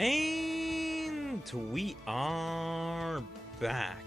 And we are back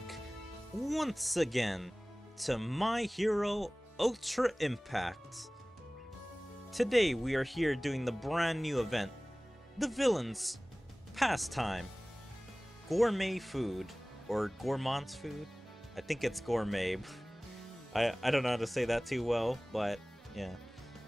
once again to My Hero Ultra Impact. Today we are here doing the brand new event, the Villains Pastime Gourmet Food, or Gourmand's Food? I think it's Gourmet. I, I don't know how to say that too well, but yeah.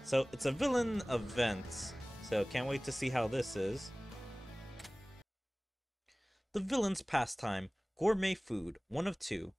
So it's a villain event, so can't wait to see how this is. The Villain's Pastime Gourmet Food, one of two.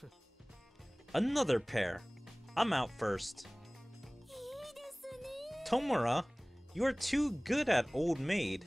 Another pair. I'm out first. Tomura, you are too good at Old Maid.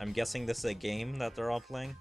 I'm guessing this is a game that they're all playing.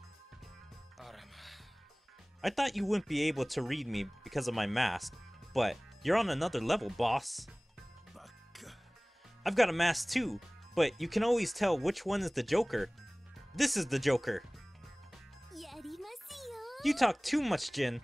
I thought you wouldn't be able to read me because of my mask, but you're on another level, boss. I've got a mask too, but you can always tell which one is the Joker. This is the Joker. You talk too much, Jin.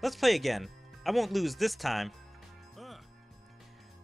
Let's play again. I won't lose this time.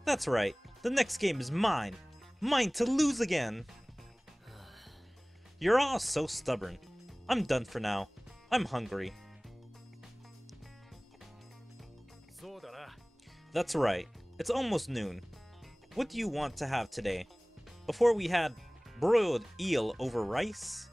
That's right. The next game is mine. Mine to lose again. You're all so stubborn. I'm done for now. I'm hungry. That's right. It's almost noon. What do you want to have today? Before we had broiled eel over rice?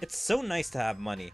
It's so nice to have money.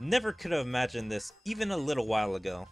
Never could have imagined this even a little while ago.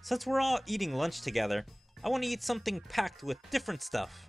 Since we're all eating lunch together, I want to eat something packed with different stuff.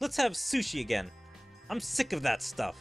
Let's have sushi again. I'm sick of that stuff.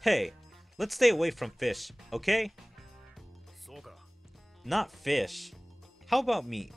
Hey, let's stay away from fish, okay? Not fish. How about meat?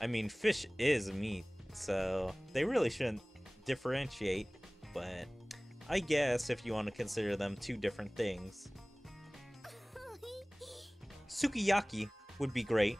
I mean, fish is meat, so they really shouldn't differentiate, but I guess if you want to consider them two different things. Sukiyaki would be great.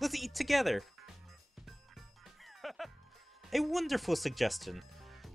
Let's eat together. A wonderful suggestion.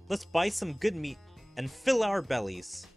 Let's buy some good meat and fill our bellies.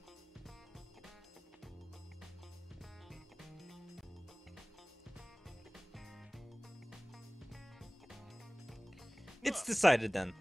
Decided then.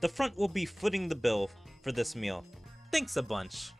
The front will be footing the bill for this meal. Thanks a bunch.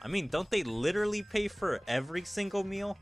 I mean, don't they literally pay for every single meal?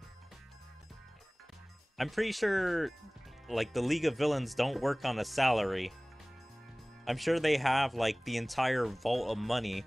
I'm pretty sure, like, the League of Villains don't work on a salary. I'm sure they have, like, the entire vault of money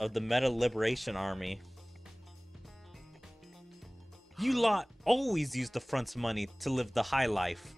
of the Meta Liberation Army. You lot always use the front's money to live the high life.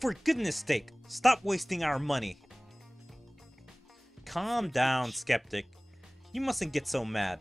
For goodness sake, stop wasting our money. Calm down, skeptic. You mustn't get so mad.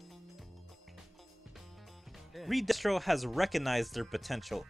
Redestro has recognized their potential.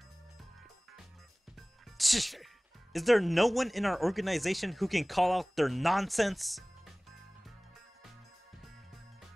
Is there no one in our organization who can call out their nonsense?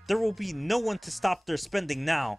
There will be no one to stop their spending now.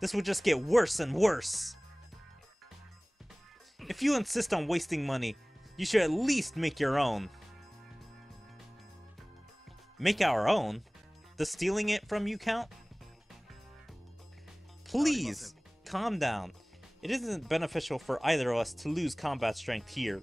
This will just get worse and worse. If you insist on wasting money, you should at least make your own. Make our own? Does stealing it from you count? Please, calm down. It isn't beneficial for either of us to lose combat strength here.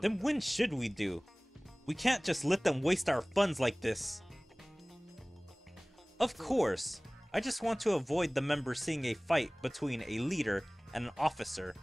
Then when should we do? We can't just let them waste our funds like this. Of course. I just want to avoid the members seeing a fight between a leader and an officer.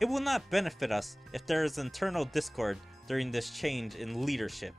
It will not benefit us if there is internal discord during this change in leadership.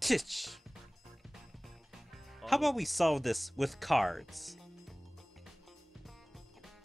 Titch! How about we solve this with cards?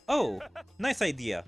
Oh, nice idea.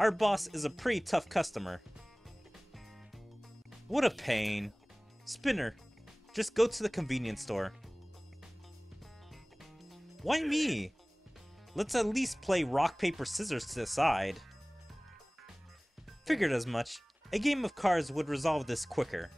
Our boss is a pretty tough customer. What a pain. Spinner, just go to the convenience store. Why me? Let's at least play rock, paper, scissors to decide. Figured as much. A game of cards would resolve this quicker.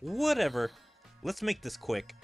Whatever. Let's make this quick.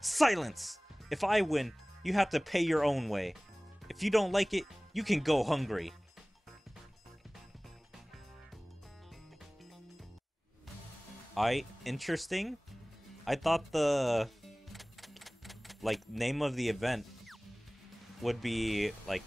Silence! If I win, you have to pay your own way. If you don't like it, you can go hungry. I interesting. I thought the like name of the event would be like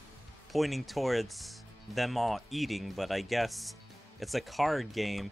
pointing towards them all eating, but I guess it's a card game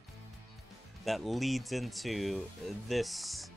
that leads into this.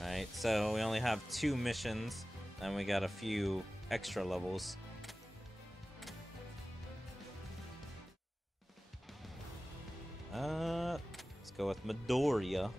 Alright, so we only have two missions, and we got a few extra levels. Uh, let's go with Midoriya.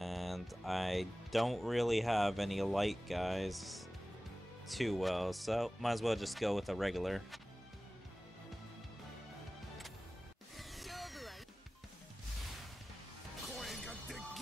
And I don't really have any light guys too well, so might as well just go with a regular.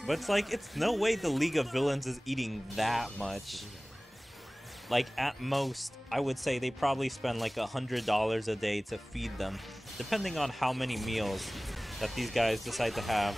But it's like, it's no way the League of Villains is eating that much. Like, at most, I would say they probably spend like a $100 a day to feed them, depending on how many meals that these guys decide to have.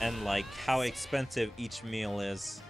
And like, how expensive each meal is.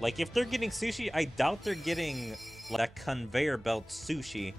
Like, if they're getting sushi, I doubt they're getting like a conveyor belt sushi.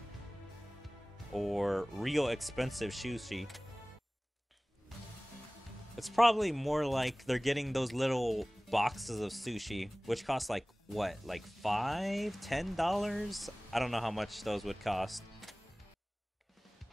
Or real expensive sushi. It's probably more like they're getting those little boxes of sushi, which cost like, what, like five, ten dollars? I don't know how much those would cost.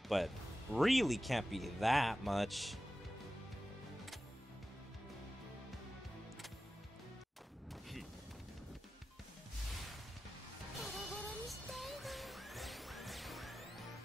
But really can't be that much.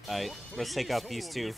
Alright, let's take out these two.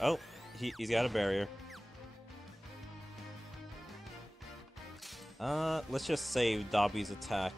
Oh, he, he's got a barrier. Uh, let's just save Dabi's attack.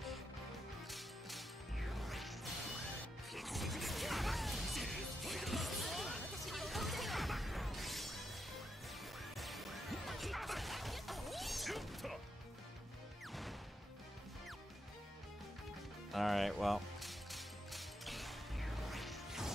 Alright, well.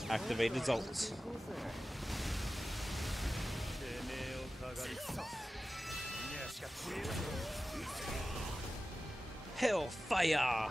Activate his Hellfire!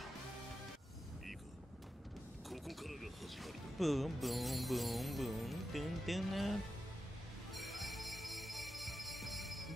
Boom, boom, boom, boom, dun, dun, dun.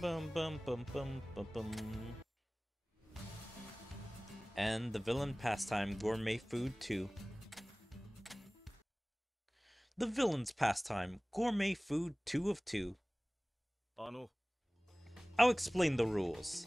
Bum, bum, bum, bum, bum, bum. And the villain pastime Gourmet Food 2. The villain's pastime Gourmet Food 2 of 2. I'll explain the rules.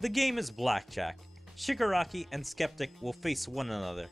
The game is Blackjack. Shigaraki and Skeptic will face one another.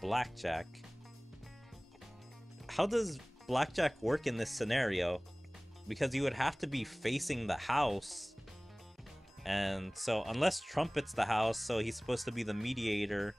Blackjack? How does Blackjack work in this scenario? Because you would have to be facing the house. And so, unless Trumpet's the house, so he's supposed to be the mediator,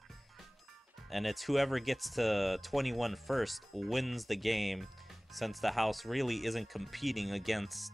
and it's whoever gets to 21 first wins the game, since the house really isn't competing against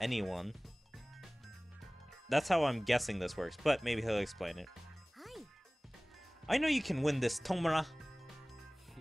anyone. That's how I'm guessing this works, but maybe he'll explain it. Hi. I know you can win this, Tomura.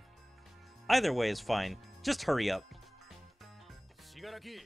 Either way is fine. Just hurry up. Shigaraki.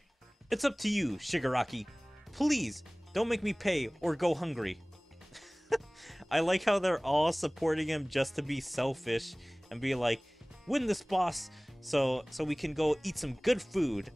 It's up to you, Shigaraki. Please, don't make me pay or go hungry. I like how they're all supporting him just to be selfish and be like, win this boss so so we can go eat some good food.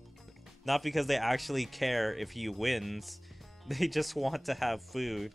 Not because they actually care if he wins. They just want to have food.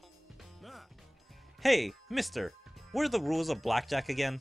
Hey, mister, what are the rules of blackjack again?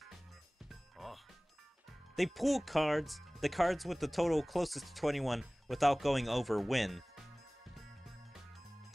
They pull cards. The cards with the total closest to 21 without going over win.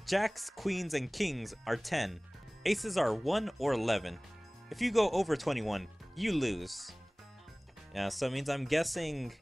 Jacks, queens, and kings are 10. Aces are 1 or 11. If you go over 21, you lose. Yeah, so it means I'm guessing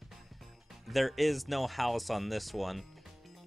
there is no house on this one.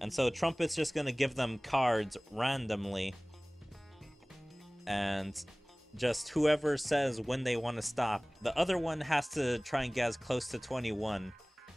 And so Trumpet's just gonna give them cards randomly. And just whoever says when they want to stop. The other one has to try and get as close to 21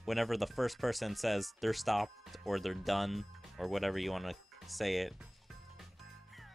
whenever the first person says they're stopped or they're done or whatever you want to say it.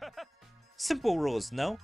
Simple rules, no?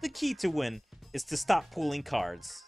The key to win is to stop pulling cards.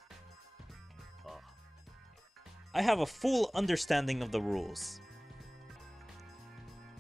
I have a full understanding of the rules.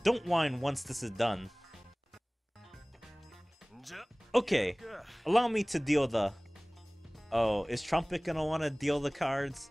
Don't whine once this is done. Okay, allow me to deal the... Oh, is Trumpet gonna want to deal the cards?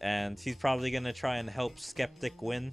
And he's probably gonna try and help Skeptic win?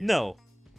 No,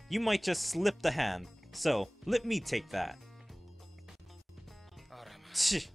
you might just slip the hand. So, let me take that. Tch,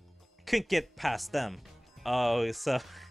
couldn't get past them. Oh, so...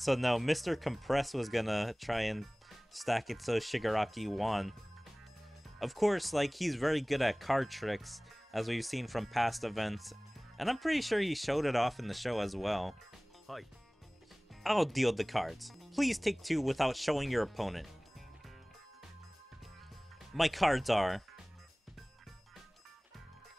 So now Mr. Compress was gonna try and stack it so Shigaraki won. Of course, like, he's very good at card tricks, as we've seen from past events, and I'm pretty sure he showed it off in the show as well. Hi. I'll deal the cards. Please take two without showing your opponent. My cards are...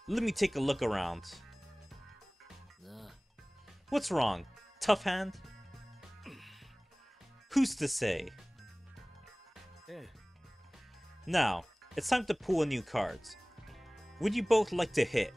Let me take a look around. What's wrong? Tough hand? Who's to say? Eh. Now, it's time to pull a new cards. Would you both like to hit?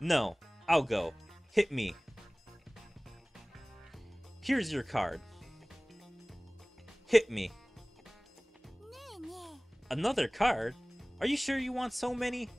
No, I'll go. Hit me. Here's your card. Hit me. Another card? Are you sure you want so many?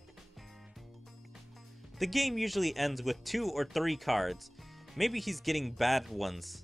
The game usually ends with two or three cards. Maybe he's getting bad ones.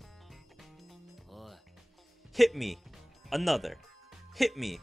Hit me. Another. Hit me.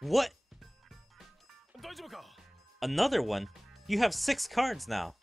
What? Another one? You have six cards now.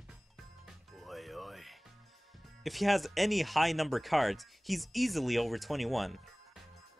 If he has any high number cards, he's easily over 21.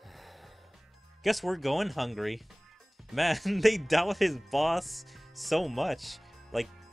Guess we're going hungry. Man, they doubt his boss so much.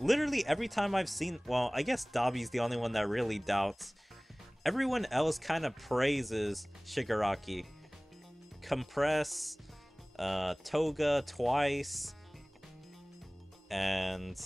Literally every time I've seen... Well, I guess Dabi's the only one that really doubts. Everyone else kind of praises Shigaraki. Compress, uh, Toga twice, and...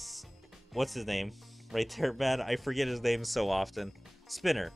What's his name? Right there, man. I forget his name so often. Spinner.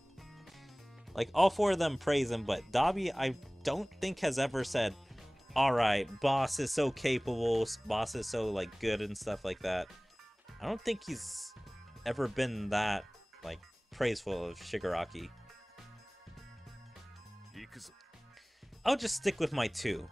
Like, all four of them praise him, but Dabi, I don't think has ever said, Alright, boss is so capable, boss is so, like, good and stuff like that. I don't think he's ever been that, like, praiseful of Shigaraki. I'll just stick with my two.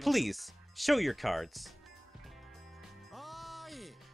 Please, show your cards.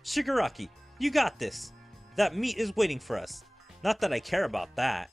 Shigaraki, you got this. That meat is waiting for us. Not that I care about that.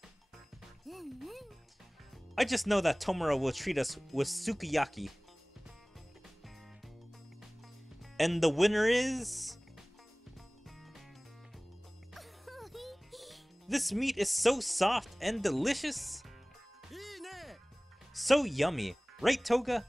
Mm-hmm. I just know that Tomura will treat us with sukiyaki. And the winner is... This meat is so soft and delicious. So yummy. Right, Toga?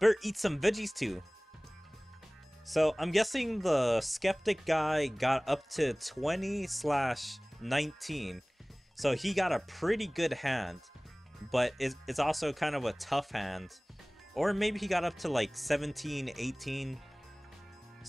Better eat some veggies too. So I'm guessing the skeptic guy got up to 20 slash 19. So he got a pretty good hand, but it's also kind of a tough hand. Or maybe he got up to like 17, 18,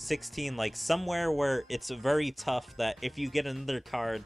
16, like somewhere where it's very tough that if you get another card,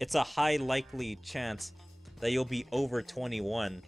it's a high likely chance that you'll be over 21.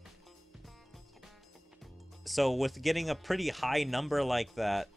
So with getting a pretty high number like that,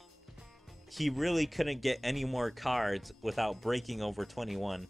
he really couldn't get any more cards without breaking over 21.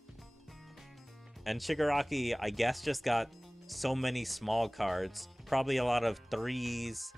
And Shigaraki, I guess, just got so many small cards. Probably a lot of threes,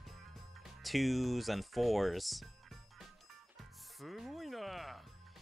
twos, and fours.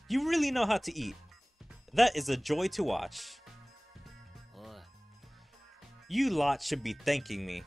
You really know how to eat. That is a joy to watch. You lot should be thanking me.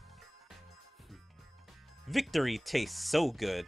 Victory tastes so good.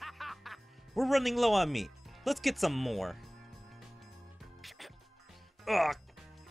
We're running low on meat. Let's get some more. Ugh,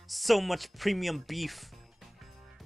so much premium beef.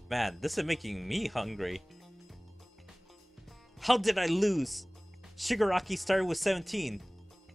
Man, this is making me hungry. How did I lose? Shigaraki started with 17.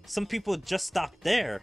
Some people just stopped there.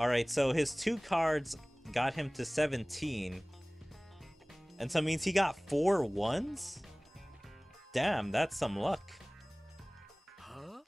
Alright, so his two cards got him to 17. And so that means he got four ones? Damn, that's some luck. Huh?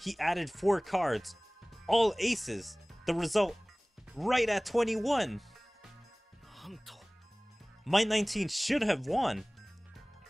He added four cards, all aces. The result, right at 21. My 19 should have won.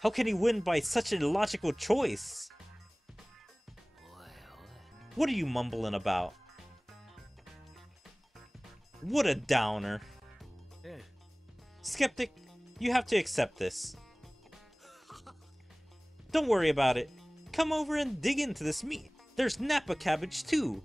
How can he win by such an illogical choice? What are you mumbling about? What a downer. Skeptic, you have to accept this. Don't worry about it. Come over and dig into this meat. There's Napa cabbage too.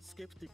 Skeptic.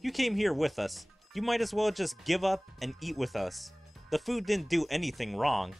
You came here with us. You might as well just give up and eat with us. The food didn't do anything wrong.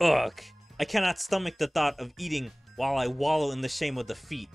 Ugh, I cannot stomach the thought of eating while I wallow in the shame of defeat.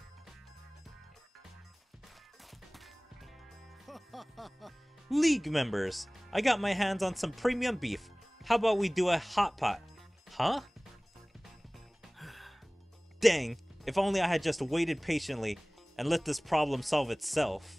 League members, I got my hands on some premium beef. How about we do a hot pot? Huh? Dang, if only I had just waited patiently and let this problem solve itself.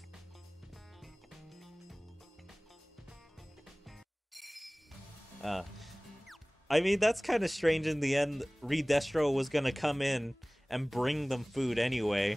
Uh, I mean, that's kind of strange in the end. Redestro was gonna come in and bring them food anyway.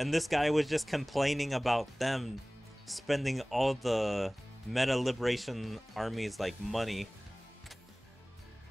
And this guy was just complaining about them spending all the Meta Liberation Army's like money.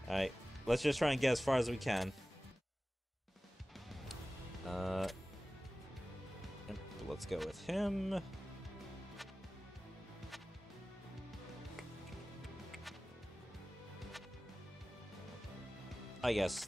Alright, let's just try and get as far as we can. Uh, let's go with him. I guess.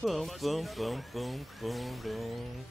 Boom, boom, boom, boom, boom, boom.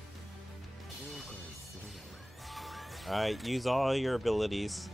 Alright, use all your abilities.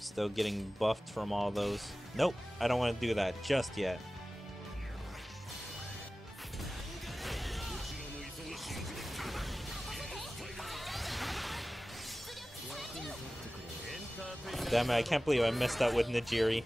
Still getting buffed from all those. Nope, I don't want to do that just yet. Damn it, I can't believe I messed up with Nejire.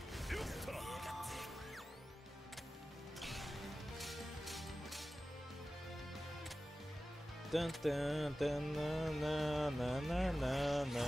Dun, dun, dun, na, na, na, na, na, na.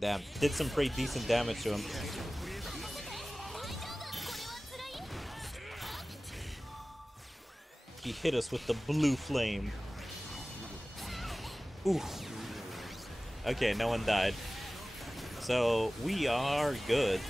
Damn, did some pretty decent damage to him. He hit us with the blue flame. Ooh. Okay, no one died. So, we are good.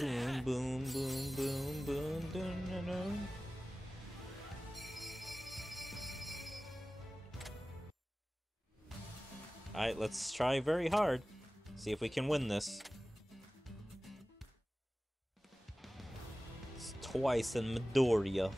Boom, boom, boom, boom, boom, dun, dun, dun. Alright, let's try very hard. See if we can win this. It's twice in Midoriya.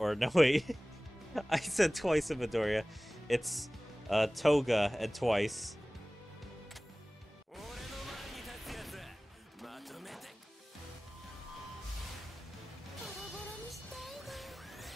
Or no, wait. I said twice in Midoriya. It's uh, Toga and twice.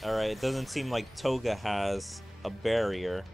Alright, it doesn't seem like Toga has a barrier.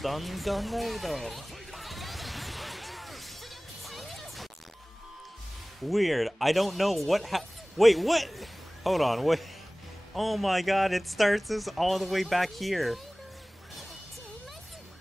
Stun Gunado. Weird. I don't know what ha- Wait, what? Hold on, wait. Oh my god, it starts us all the way back here.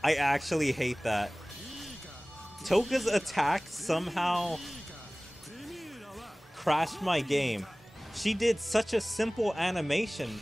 I actually hate that. Toga's attack somehow crashed my game. She did such a simple animation.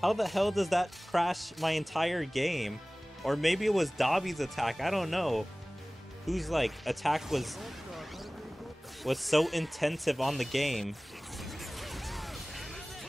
How the hell does that crash my entire game? Or maybe it was Dabi's attack. I don't know. Whose like attack was was so intensive on the game.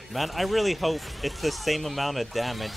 Man, I really hope it's the same amount of damage.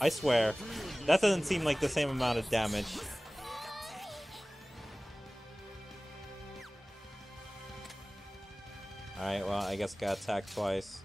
I swear, that doesn't seem like the same amount of damage. Alright, well, I guess got attacked twice.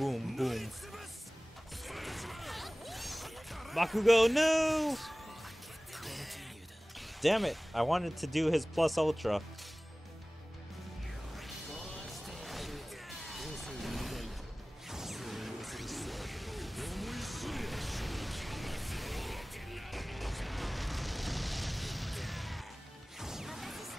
boom, boom. Bakugo, no! Damn it, I wanted to do his plus ultra.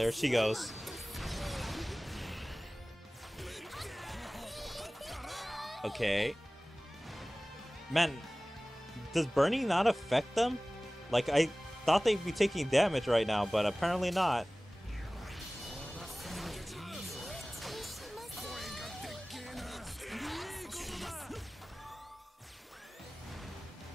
There she goes. Okay. Man, does burning not affect them? Like, I thought they'd be taking damage right now, but apparently not.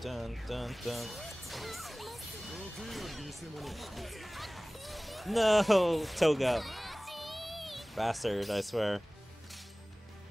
Dun dun dun. No, Toga. Bastard, I swear.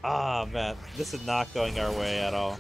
Ah, oh, man, this is not going our way at all.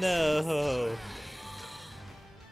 No!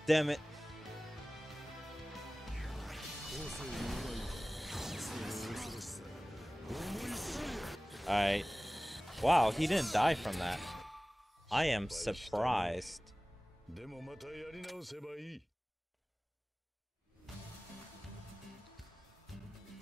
Damn it. Alright. Wow, he didn't die from that. I am surprised.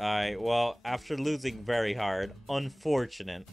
Alright, well, after losing very hard, unfortunate.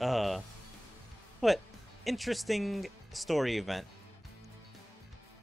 Uh, but interesting story event.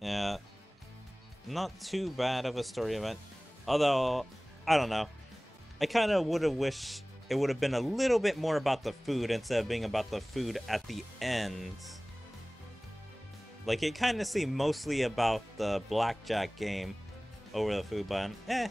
Yeah, not too bad of a story event. Although, I don't know. I kind of would have wished it would have been a little bit more about the food instead of being about the food at the end. Like, it kind of seemed mostly about the blackjack game over the food, but eh,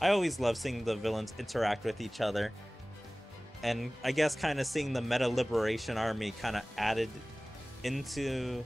I always love seeing the villains interact with each other. And I guess kind of seeing the Meta Liberation Army kind of added into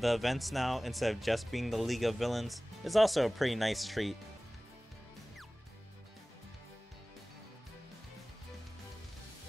the events now instead of just being the League of Villains is also a pretty nice treat.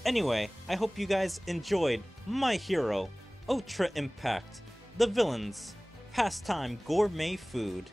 Anyway, I hope you guys enjoyed My Hero, Ultra Impact, The Villains, Pastime Gourmet Food.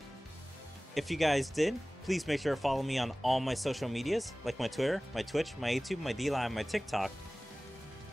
If you guys did, please make sure to follow me on all my social medias, like my Twitter, my Twitch, my YouTube, my Dlive, my TikTok,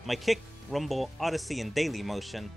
my Kick, Rumble, Odysee, and Daily Motion.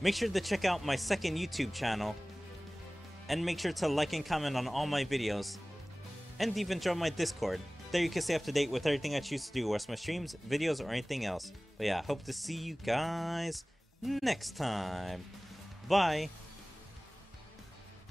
Make sure to check out my second YouTube channel, and make sure to like and comment on all my videos, and even join my Discord. There you can stay up to date with everything I choose to do, whether it's my streams, videos, or anything else. But yeah, hope to see you guys next time. Bye!